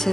Annem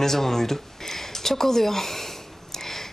ne zaman uyudu? Çok oluyor.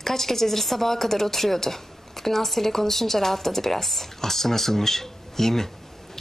Kaç gecedir sabaha kadar oturuyordu. Bugün Aslı ile konuşunca rahatladı biraz. Aslı nasılmış? İyi mi?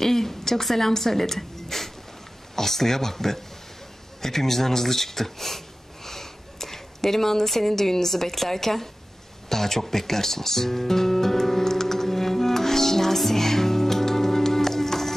İyi, çok selam söyledi. Aslı'ya bak be. Hepimizden hızlı çıktı. Neriman da senin düğününüzü beklerken. Daha çok beklersiniz. Şinasi.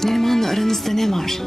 Neriman'la aranızda ne var?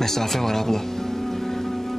Mesafe var abla.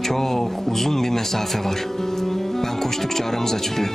Çok uzun bir mesafe var. Ben koştukça aramız açılıyor.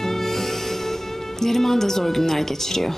Neriman da zor günler geçiriyor.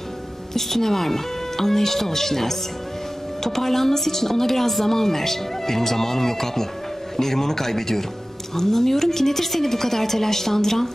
Üstüne varma. Anlayışlı ol Şinasi. Toparlanması için ona biraz zaman ver. Benim zamanım yok abla. Neriman'ı kaybediyorum. Anlamıyorum ki nedir seni bu kadar telaşlandıran?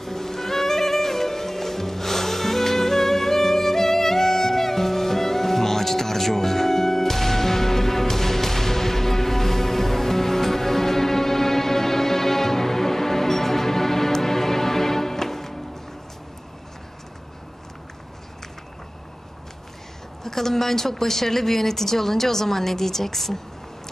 Ben çok başarılı bir yönetici olunca o zaman ne diyeceksin?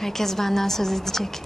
Herkes benden söz edecek.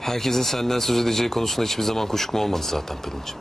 Herkesin senden söz edeceği konusunda hiçbir zaman kuşkum olmadı zaten Pelin'ciğim.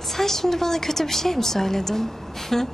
Sen şimdi bana kötü bir şey mi söyledin?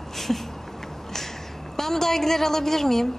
Ben bu dergileri alabilir miyim?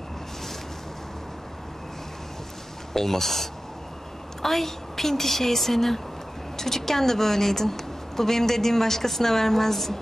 Olmaz. Ay pinti şey seni. Çocukken de böyleydin. Bu benim dediğim başkasına vermezdin.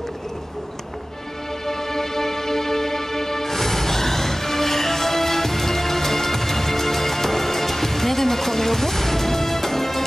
Demek oluyor bu?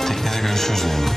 Teknede görüşürüz Neriman.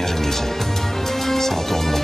Yarın gece. Saat 10'da.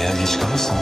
Eğer geç kalırsan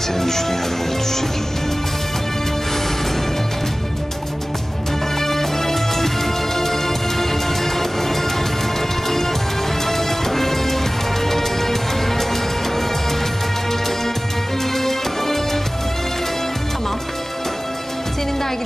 senin düştüğün yerden düşecek.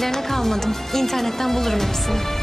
Dergilerine kalmadım. İnternetten bulurum hepsini.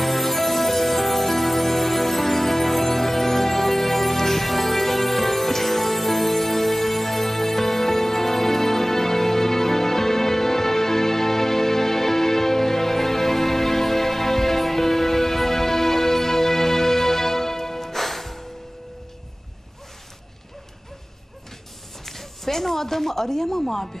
Ben o adamı arayamam abi.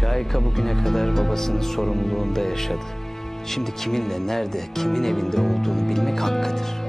Şahika bugüne kadar babasının sorumluluğunda yaşadı. Şimdi kiminle, nerede, kimin evinde olduğunu bilmek hakkıdır.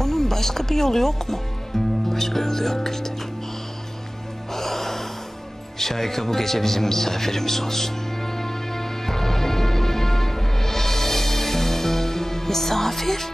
Bunun başka bir yolu yok mu? Başka yolu yok Gülder. Şahika bu gece bizim misafirimiz olsun. Misafir.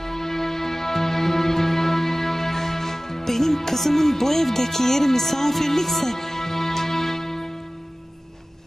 Benim kızımın bu evdeki yeri misafirlikse...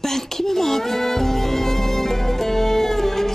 Ben kimim abi?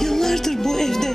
Yıllardır bu evde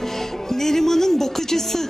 Neriman'ın bakıcısı.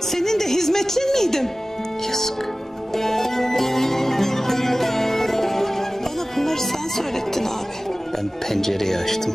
Senin de hizmetçin miydim? Yazık. Bana bunları sen söylettin abi. Ben pencereyi açtım.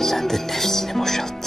Sen de nefsini boşalttın.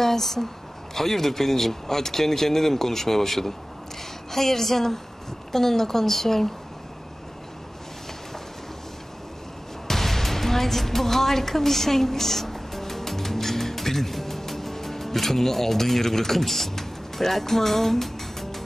Güzelsin. Hayırdır Pelin'ciğim? Artık kendi kendine de mi konuşmaya başladın? Hayır canım. Bununla konuşuyorum. Macit bu harika bir şeymiş. Pelin, lütfen onu aldığın yere bırakır mısın? Bırakmam.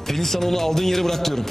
Pelin sana onu aldığın yere bırak diyorum.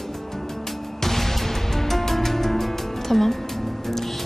Tamam.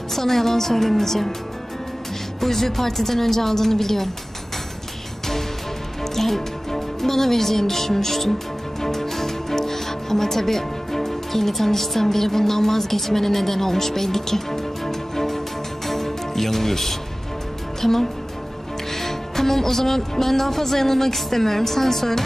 Sana yalan söylemeyeceğim. Bu yüzüğü partiden önce aldığını biliyorum. Bana vereceğini düşünmüştüm. Ama tabii yeni tanıştığım biri bundan vazgeçmene neden olmuş belli ki. Yanılıyorsun. Tamam. Tamam o zaman ben daha fazla yanılmak istemiyorum. Sen söyle.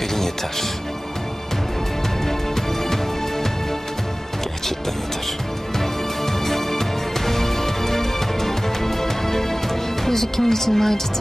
Pelin yeter. Yüzük kimin için Macit?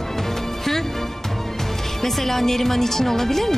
Hı? Mesela Neriman için olabilir mi?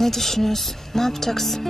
Ne düşünüyorsun? Ne yapacaksın?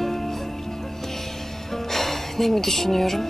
Ne mi düşünüyorum?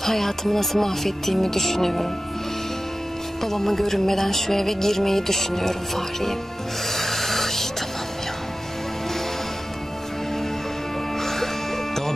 Hayatımı nasıl mahvettiğimi düşünüyorum. Babama görünmeden şu eve girmeyi düşünüyorum Fahriye.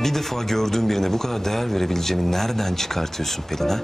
Bir defa gördüğüm birine bu kadar değer verebileceğimi nereden çıkartıyorsun Pelin ha?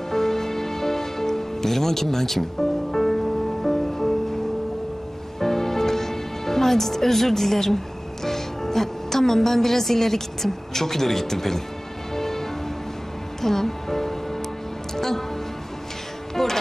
Neriman kim ben kimim? Macit özür dilerim. Ya, tamam ben biraz ileri gittim. Çok ileri gittin Pelin. Tamam. Al. Burada.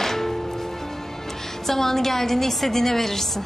Zamanı geldiğinde istediğine verirsin.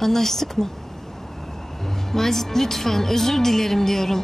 Anlaştık mı? Macit lütfen özür dilerim diyorum.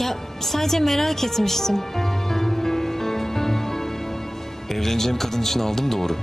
Ya sadece merak etmiştim. Evleneceğim kadın için aldım doğru.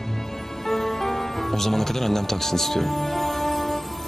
O zamana kadar annem taksini istiyorum.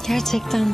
Gerçekten.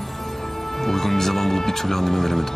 Uygun bir zaman bulup bir türlü anneme veremedim.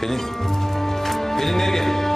Pelin. Pelin nereye?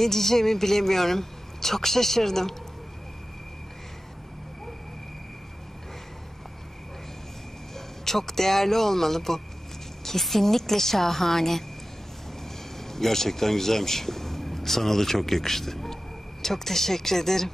Ne diyeceğimi bilemiyorum. Çok şaşırdım. Çok değerli olmalı bu. Kesinlikle şahane. Gerçekten güzelmiş. Sana da çok yakıştı. Çok teşekkür ederim.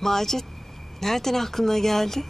Macit, nereden aklına geldi?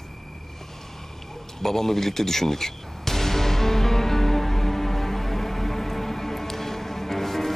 Babamla birlikte düşündük.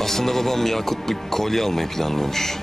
Aslında babam yakut bir kolye almayı planlıyormuş.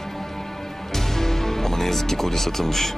Ama ne yazık ki kolye satılmış.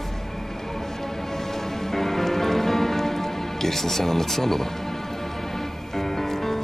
Gerisini sen anlatsana baba.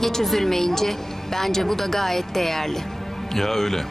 Hiç üzülmeyince bence bu da gayet değerli. Ya öyle.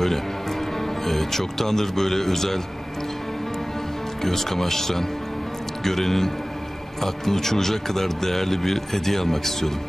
Öyle. Ee, çoktandır böyle özel göz kamaştıran, görenin aklını uçuracak kadar değerli bir hediye almak istiyordum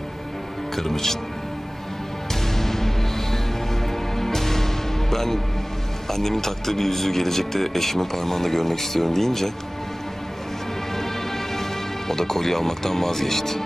karım için. Ben annemin taktığı bir yüzüğü gelecekte eşimin parmağında görmek istiyorum deyince... ...o da kolye almaktan vazgeçti.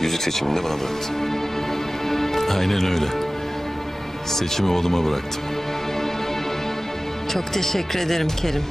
Yüzük seçimini de bana bıraktı. Aynen öyle. Seçimi oğluma bıraktım. Çok teşekkür ederim Kerim.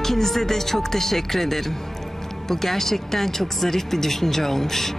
İkinize de çok teşekkür ederim. Bu gerçekten çok zarif bir düşünce olmuş.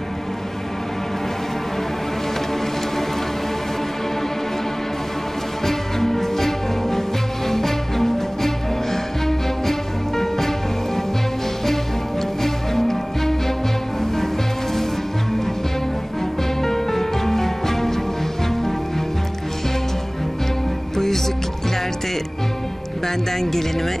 Benden gelinime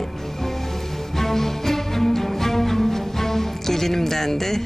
gelinimden de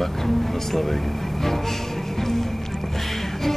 Bak nasıl havaya.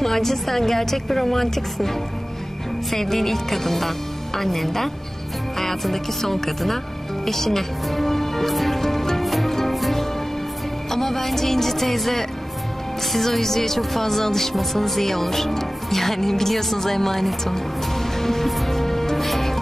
Macit sen gerçek bir romantiksin. Sevdiğin ilk kadından, annenden, hayatındaki son kadına, eşine. Ama bence İnci teyze siz o yüzüğe çok fazla alışmasanız iyi olur. Yani biliyorsunuz emanet o.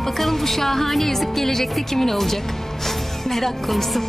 Bakalım bu şahane yüzük gelecekte kimin olacak? Merak konusu.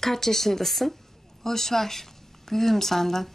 Kaç yaşındasın? Boş ver. Büyüğüm senden.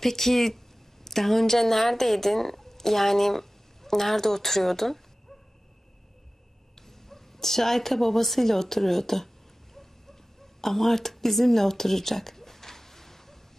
Peki daha önce neredeydin? Yani nerede oturuyordun? Şahika babasıyla oturuyordu. Ama artık bizimle oturacak.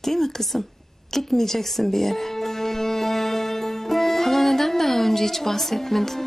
Değil mi kızım? Gitmeyeceksin bir yere. Hala neden daha önce hiç bahsetmedin?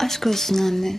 Aşk olsun anne.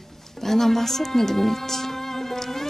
Benden bahsetmedin mi hiç?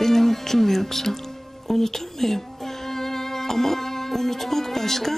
Beni unuttun mu yoksa? Unutur muyum? Başka,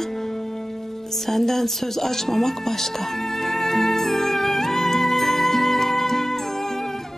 senden söz açmamak başka.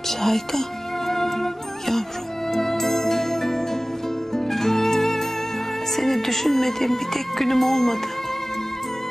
Şahika, yavrum. Seni düşünmediğim bir tek günüm olmadı.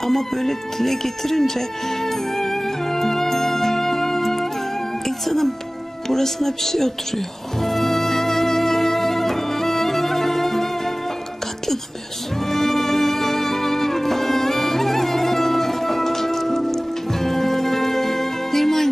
Ama böyle dile getirince... insanın burasına bir şey oturuyor.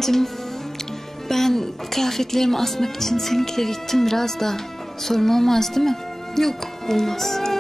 Nerimancığım ben kıyafetlerimi asmak için seninkileri ittim biraz da. Sorun olmaz değil mi? Yok olmaz.